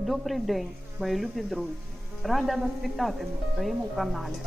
Добрий день, мої любі друзі! Рада вас вітати на своєму каналі.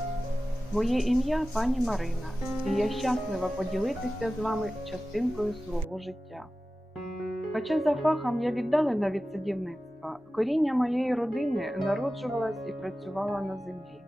Моє ім'я пані Марина, і я щаслива поділитися з вами частинкою свого життя. Хоча за фахом я віддалена від садівництва, коріння моєї родини народжувалась і працювала на землі.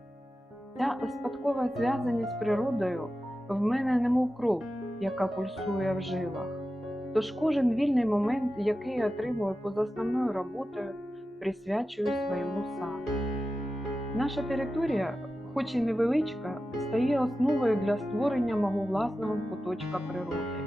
Ця спадкова зв'язаність з природою в мене немов кров, яка пульсує в жилах. Тож кожен вільний момент, який я отримую поза основною роботою, присвячую своєму саду. Наша територія, хоч і невеличка, стає основою для створення мого власного куточка природи.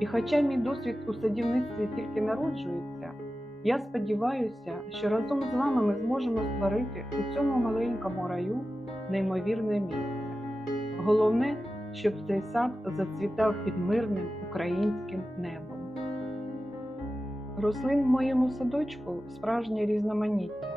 І хоча мій досвід у садівництві тільки народжується, я сподіваюся, що разом з вами ми зможемо створити у цьому маленькому раю неймовірне місце. Головне, щоб цей сад зацвітав під мирним українським небом. Рослин в моєму садочку справжнє різноманіття,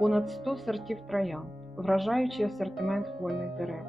понад 100 сортів троянд, вражаючий асортимент хвойних дерев,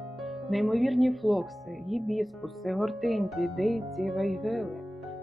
неймовірні флокси, гібіскуси, гортензії, дейці, вейгели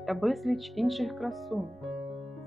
та безліч інших красунь.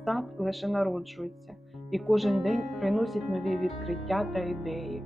Сад лише народжується і кожен день приносить нові відкриття та ідеї.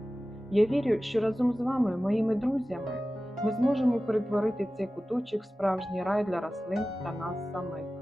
Я вірю, що разом з вами, моїми друзями, ми зможемо перетворити цей куточок в справжній рай для рослин та нас самих.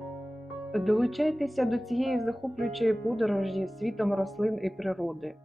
Долучайтеся до цієї захоплюючої подорожі світом рослин і природи.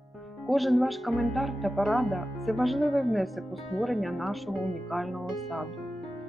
Кожен ваш коментар та порада це важливий внесок у створення нашого унікального саду.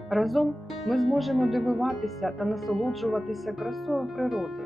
Разом ми зможемо дивуватися та насолоджуватися красою природи,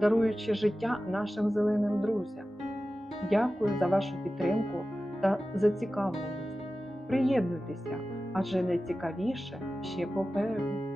даруючи життя нашим зеленим друзям. Дякую за вашу підтримку та зацікавленість. Приєднуйтеся, адже найцікавіше ще попереду.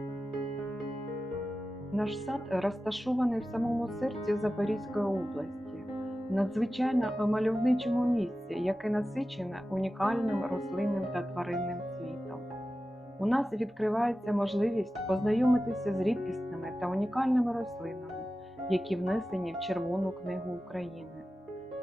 Наш сад розташований в самому серці Запорізької області, надзвичайно мальовничому місці, яке насичене унікальним рослинним та тваринним світом. У нас відкривається можливість познайомитися з рідкісними та унікальними рослинами, які внесені в Червону книгу України.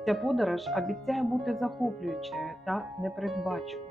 Ця подорож обіцяє бути захоплюючою та непередбачуваною.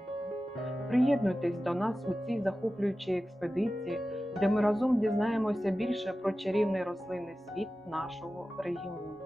Приєднуйтесь до нас у цій захоплюючій експедиції, де ми разом дізнаємося більше про чарівний рослинний світ нашого регіону.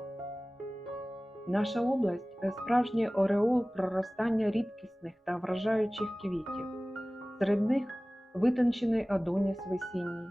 Наша область справжній ореол проростання рідкісних та вражаючих квітів. Серед них витончений Адоніс весінній,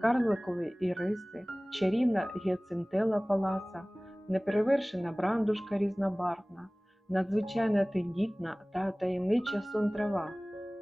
карликові іриси, чарівна гіацинтела паласа, неперевершена брандушка різнобарвна, надзвичайно тендітна та таємнича сон-трава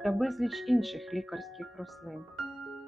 та безліч інших лікарських рослин.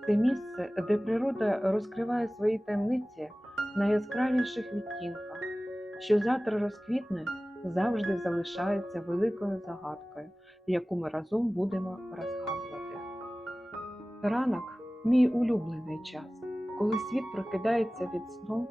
Це місце, де природа розкриває свої таємниці в найяскравіших відтінках, що завтра розквітне завжди залишається великою загадкою, яку ми разом будемо розгадувати. Ранок мій улюблений час, коли світ прокидається від сну,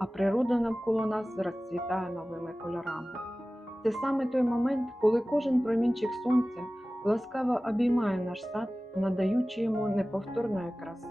а природа навколо нас розцвітає новими кольорами. Це саме той момент, коли кожен промінчик сонця ласкаво обіймає наш сад, надаючи йому неповторної краси.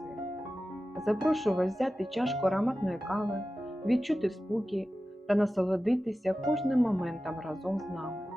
Запрошую вас взяти чашку ароматної кави, відчути спокій та насолодитися кожним моментом разом з нами.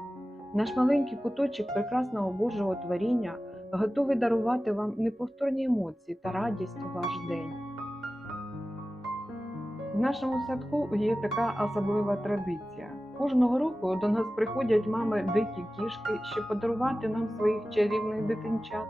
Наш маленький куточок прекрасного Божого творіння готовий дарувати вам неповторні емоції та радість у ваш день. В нашому садку є така особлива традиція. Кожного року до нас приходять мами дикі кішки, щоб подарувати нам своїх чарівних дитинчат.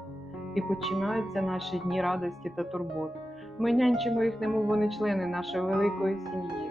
І починаються наші дні радості та турбот. Ми нянчимо їх, немов вони члени нашої великої сім'ї.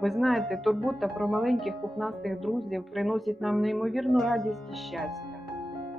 Ви знаєте, турбота про маленьких пухнастих друзів приносить нам неймовірну радість і щастя.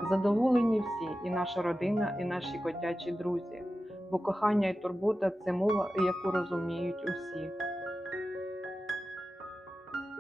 Задоволені всі, і наша родина, і наші котячі друзі, бо кохання і турбота це мова, яку розуміють усі.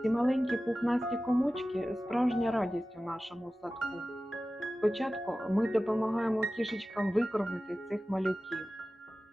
Ці маленькі пухнасті комочки справжня радість у нашому садку. Спочатку ми допомагаємо кішечкам викормити цих малюків,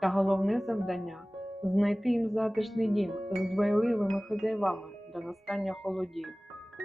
та головне завдання знайти їм затишний дім з дбайливими хазяйвами до настання холодів.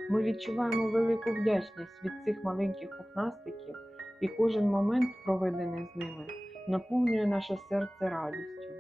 Ми відчуваємо велику вдячність від цих маленьких пухнастиків, і кожен момент, проведений з ними, наповнює наше серце радістю.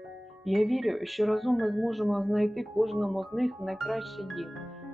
Я вірю, що разом ми зможемо знайти кожному з них найкращий дім,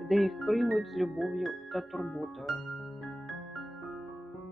де їх приймуть з любов'ю та турботою.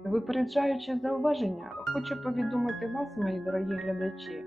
Випереджаючи зауваження, хочу повідомити вас, мої дорогі глядачі,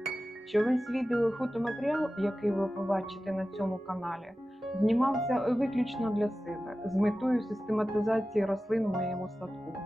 що весь відео і фотоматеріал, який ви побачите на цьому каналі, знімався виключно для себе з метою систематизації рослин у моєму садку,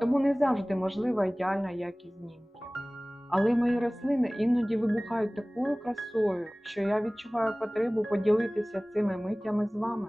тому не завжди можлива ідеальна якість знімків. Але мої рослини іноді вибухають такою красою, що я відчуваю потребу поділитися цими миттями з вами.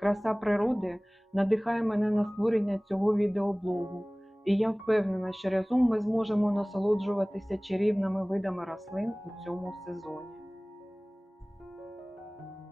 Краса природи надихає мене на створення цього відеоблогу, і я впевнена, що разом ми зможемо насолоджуватися чарівними видами рослин у цьому сезоні.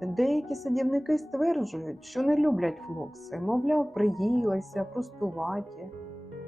Деякі садівники стверджують, що не люблять флокси, мовляв, приїлися, простуваті.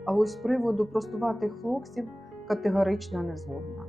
А ось з приводу простуватих флоксів категорично не згодна.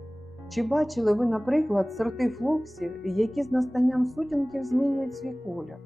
Чи бачили ви, наприклад, сорти флоксів, які з настанням сутінків змінюють свій колір?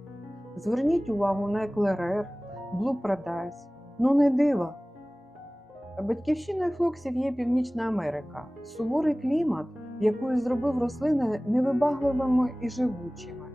Зверніть увагу на еклерер, Blue Paradise. Ну не диво. Батьківщиною флоксів є Північна Америка, суворий клімат, який зробив рослини невибагливими і живучими.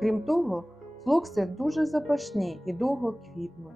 Крім того, флокси дуже запашні і довго квітнуть.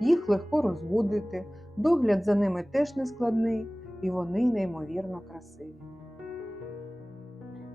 Їх легко розводити, догляд за ними теж не складний, і вони неймовірно красиві.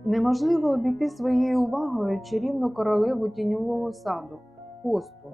Неможливо обійти своєю увагою чарівну королеву тіньового саду хосту,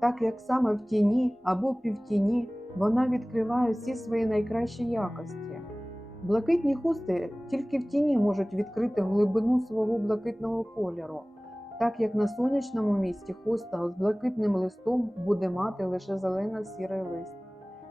так як саме в тіні або півтіні вона відкриває всі свої найкращі якості. Блакитні хости тільки в тіні можуть відкрити глибину свого блакитного кольору, так як на сонячному місці хоста з блакитним листом буде мати лише зелено-сірий лист.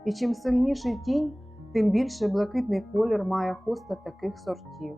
І чим сильніший тінь, тим більше блакитний колір має хоста таких сортів.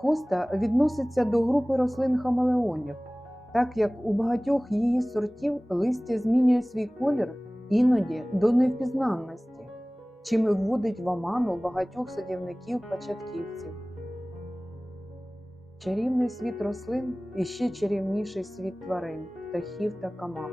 Хоста відноситься до групи рослин хамелеонів, так як у багатьох її сортів листя змінює свій колір іноді до невпізнанності, чим і вводить в оману багатьох садівників-початківців. Чарівний світ рослин і ще чарівніший світ тварин, птахів та камах.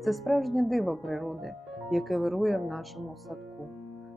Це справжнє диво природи, яке вирує в нашому садку.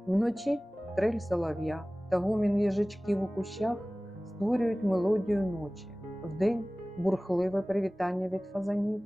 Вночі трель солов'я та гомін їжачків у кущах створюють мелодію ночі, вдень бурхливе привітання від фазанів.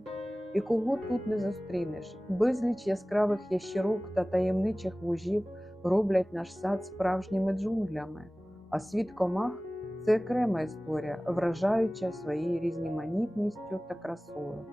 І кого тут не зустрінеш, безліч яскравих ящерок та таємничих вужів роблять наш сад справжніми джунглями, а світ комах це окрема історія, вражаюча своєю різноманітністю та красою.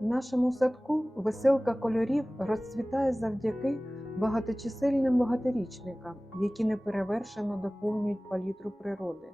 В нашому садку веселка кольорів розцвітає завдяки багаточисельним багаторічникам, які неперевершено доповнюють палітру природи.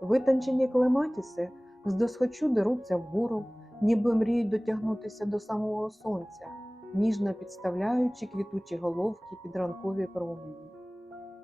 Витончені клематіси з досхочу деруться вгору, ніби мріють дотягнутися до самого сонця, ніжно підставляючи квітучі головки під ранкові промені.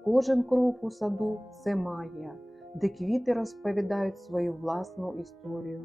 Кожен крок у саду це магія, де квіти розповідають свою власну історію.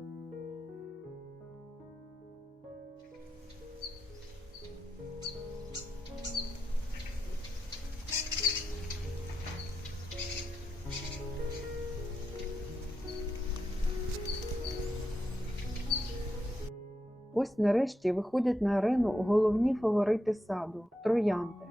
Ось нарешті виходять на арену головні фаворити саду троянди.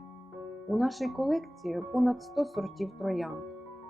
У нашій колекції понад 100 сортів троянд,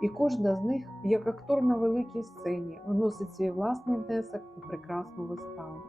і кожна з них, як актор на великій сцені, вносить свій власний внесок у прекрасну виставу.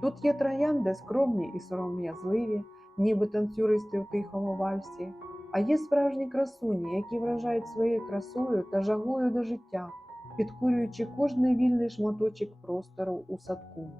Тут є троянди скромні і сором'язливі, ніби танцюристи в тихому вальсі, а є справжні красуні, які вражають своєю красою та жагою до життя, підкурюючи кожний вільний шматочок простору у садку.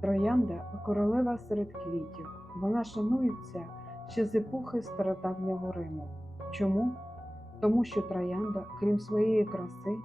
Троянда королева серед квітів. Вона шанується ще з епохи стародавнього Риму. Чому? Тому що троянда, крім своєї краси,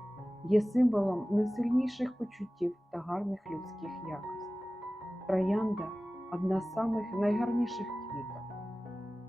є символом найсильніших почуттів та гарних людських якостей. Троянда одна з самих найгарніших квіток.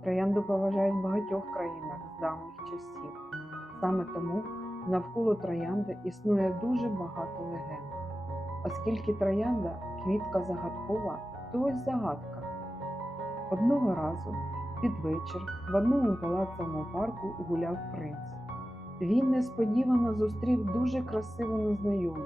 Троянду поважають в багатьох країнах з давніх часів. Саме тому навколо троянди існує дуже багато легенд. Оскільки троянда квітка загадкова, то ось загадка. Одного разу під вечір в одному палацовому парку гуляв принц. Він несподівано зустрів дуже красиву незнайому.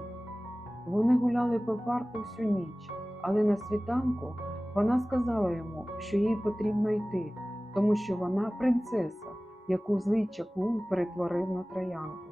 Вони гуляли по парку всю ніч, але на світанку вона сказала йому, що їй потрібно йти, тому що вона принцеса, яку злий чаклун перетворив на троянду.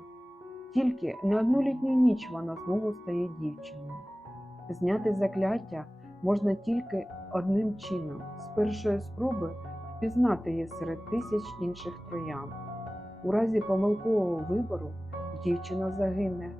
Тільки на одну літню ніч вона знову стає дівчиною. Зняти закляття можна тільки одним чином з першої спроби впізнати її серед тисяч інших троянд. У разі помилкового вибору дівчина загине,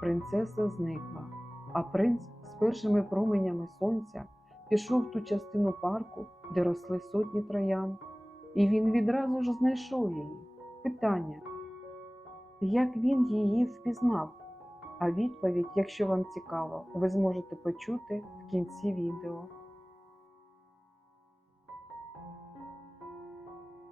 принцеса зникла, А принц з першими променями сонця пішов в ту частину парку, де росли сотні троян, і він відразу ж знайшов її. Питання, як він її впізнав? А відповідь, якщо вам цікаво, ви зможете почути в кінці відео.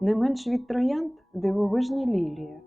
Не менш від троянд дивовижні лілії.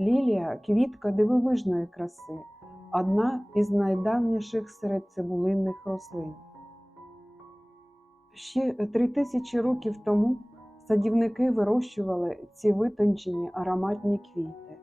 Лілія квітка дивовижної краси, одна із найдавніших серед цибулинних рослин. Ще три тисячі років тому садівники вирощували ці витончені ароматні квіти.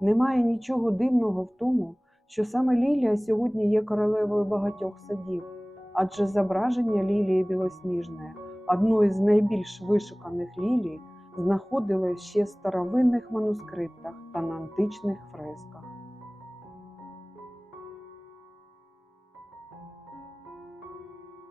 Немає нічого дивного в тому, що саме лілія сьогодні є королевою багатьох садів, адже зображення лілії білосніжної, одної з найбільш вишуканих лілій, знаходили ще в старовинних манускриптах та на античних фресках.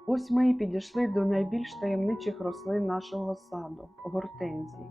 Ось ми і підійшли до найбільш таємничих рослин нашого саду гортензії.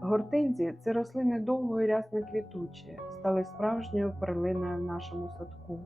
Гортензії це рослини довго і рясно квітучі, стали справжньою перлиною в нашому садку.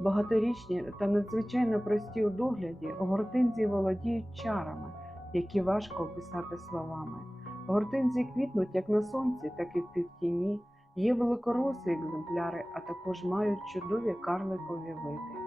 Багаторічні та надзвичайно прості у догляді гортензії володіють чарами, які важко описати словами. Гортензії квітнуть як на сонці, так і в півтіні. Є великорослі екземпляри, а також мають чудові карликові види.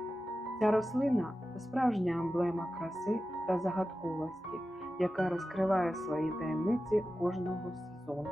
Ця рослина справжня емблема краси та загадковості, яка розкриває свої таємниці кожного сезону.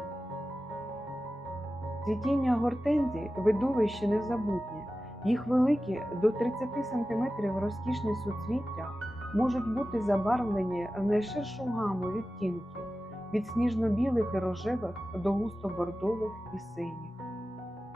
Цвітіння гортензій видовище незабутнє. Їх великі до 30 см розкішні суцвіття можуть бути забарвлені в найширшу гаму відтінків від сніжно-білих і рожевих до густо-бордових і синіх.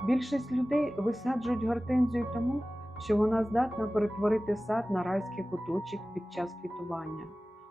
Більшість людей висаджують гортензію тому, що вона здатна перетворити сад на райський куточок під час квітування.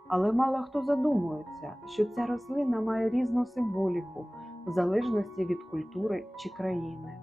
Але мало хто задумується, що ця рослина має різну символіку в залежності від культури чи країни.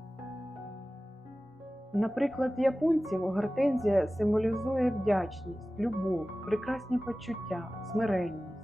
Наприклад, японців гортензія символізує вдячність, любов, прекрасні почуття, смиренність.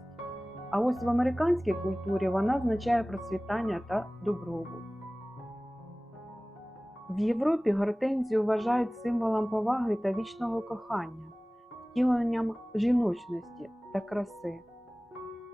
А ось в американській культурі вона означає процвітання та добробут. В Європі гортензію вважають символом поваги та вічного кохання, втіленням жіночності та краси.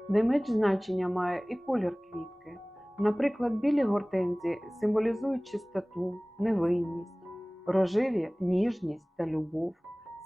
Не менш значення має і колір квітки. Наприклад, білі гортензії символізують чистоту, невинність, рожеві ніжність та любов,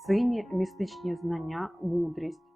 сині містичні знання, мудрість.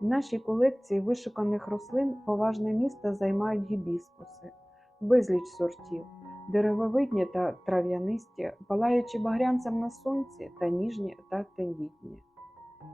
В нашій колекції вишуканих рослин поважне місце займають гібіскуси, безліч сортів, деревовидні та трав'янисті, палаючи багрянцем на сонці та ніжні та тендітні.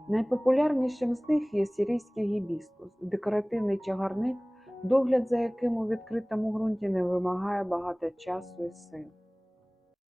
Найпопулярнішим з них є сирійський гібіскус, декоративний чагарник, догляд за яким у відкритому ґрунті не вимагає багато часу і сил.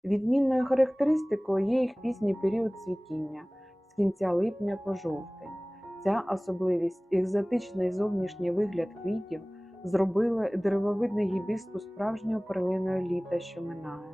Відмінною характеристикою є їх пізній період цвітіння з кінця липня по жовтень. Ця особливість екзотичний зовнішній вигляд квітів зробили деревовидний гібіскус справжньою перлиною літа, що минає.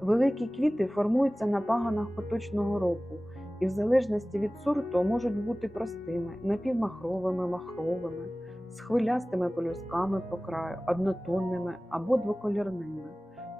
Великі квіти формуються на паганах поточного року і в залежності від сорту можуть бути простими, напівмахровими, махровими, з хвилястими полюсками по краю, однотонними або двокольорними,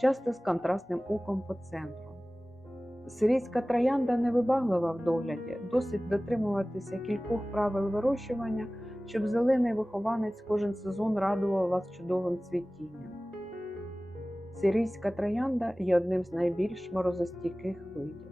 часто з контрастним оком по центру. Сирійська троянда невибаглива в догляді, досить дотримуватися кількох правил вирощування, щоб зелений вихованець кожен сезон радував вас чудовим цвітінням. Сирійська троянда є одним з найбільш морозостійких видів.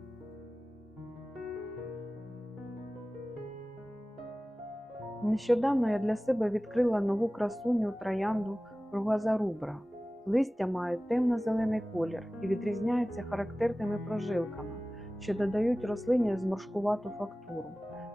Нещодавно я для себе відкрила нову красуню троянду Ругаза рубра. Листя мають темно-зелений колір і відрізняються характерними прожилками, що додають рослині зморшкувату фактуру.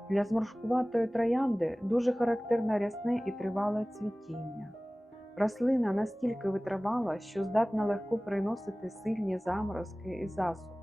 Для зморшкуватої троянди дуже характерне рясне і тривале цвітіння. Рослина настільки витривала, що здатна легко приносити сильні заморозки і засуху.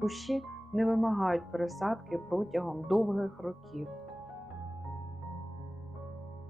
Кущі не вимагають пересадки протягом довгих років.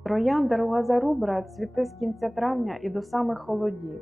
Троянда ругаза рубра цвіте з кінця травня і до самих холодів.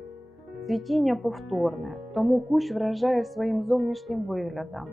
Цвітіння повторне, тому кущ вражає своїм зовнішнім виглядом.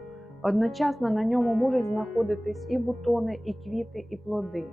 Одночасно на ньому можуть знаходитись і бутони, і квіти, і плоди.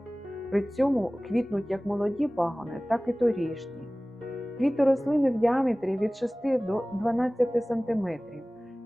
При цьому квітнуть як молоді пагони, так і торішні. Квіти рослини в діаметрі від 6 до 12 см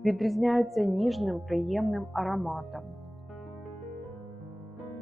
відрізняються ніжним приємним ароматом.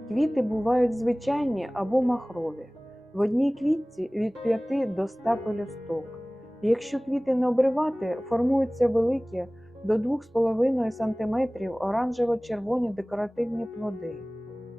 Квіти бувають звичайні або махрові. В одній квітці від 5 до 100 пелюсток. Якщо квіти не обривати, формуються великі до 2,5 см оранжево-червоні декоративні плоди.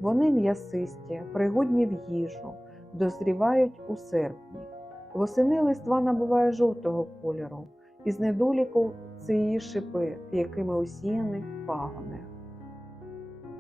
Вони м'ясисті, пригодні в їжу, дозрівають у серпні. Восени листва набуває жовтого кольору, із недоліку це її шипи, якими усіяні пагони.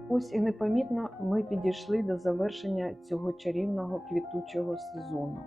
Ось і непомітно ми підійшли до завершення цього чарівного квітучого сезону.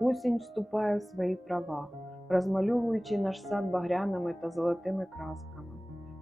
Осінь вступає в свої права, розмальовуючи наш сад багряними та золотими красками.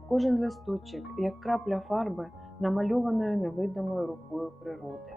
Кожен листочок, як крапля фарби, намальованою невидимою рукою природи.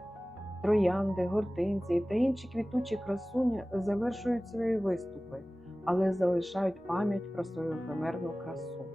Троянди, гортензії та інші квітучі красуні завершують свої виступи, але залишають пам'ять про свою ефемерну красу.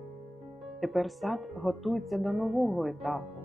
Тепер сад готується до нового етапу,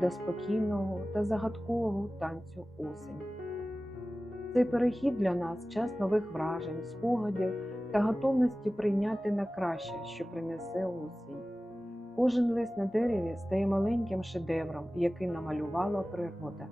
до спокійного та загадкового танцю осені. Цей перехід для нас час нових вражень, спогадів та готовності прийняти на краще, що принесе осінь. Кожен лист на дереві стає маленьким шедевром, який намалювала природа.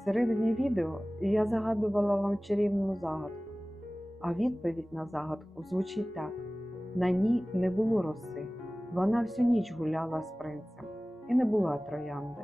Всередині відео я загадувала вам чарівну загадку, а відповідь на загадку звучить так: на ній не було роси. Вона всю ніч гуляла з принцем і не була троянди.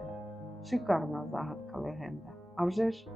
Шикарна загадка легенда. А вже ж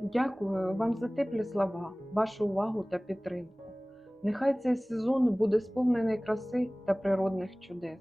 Дякую вам за теплі слова, вашу увагу та підтримку. Нехай цей сезон буде сповнений краси та природних чудес.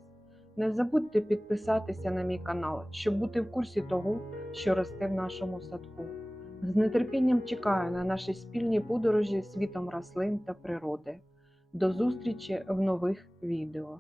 Не забудьте підписатися на мій канал, щоб бути в курсі того, що росте в нашому садку. З нетерпінням чекаю на наші спільні подорожі світом рослин та природи. До зустрічі в нових відео.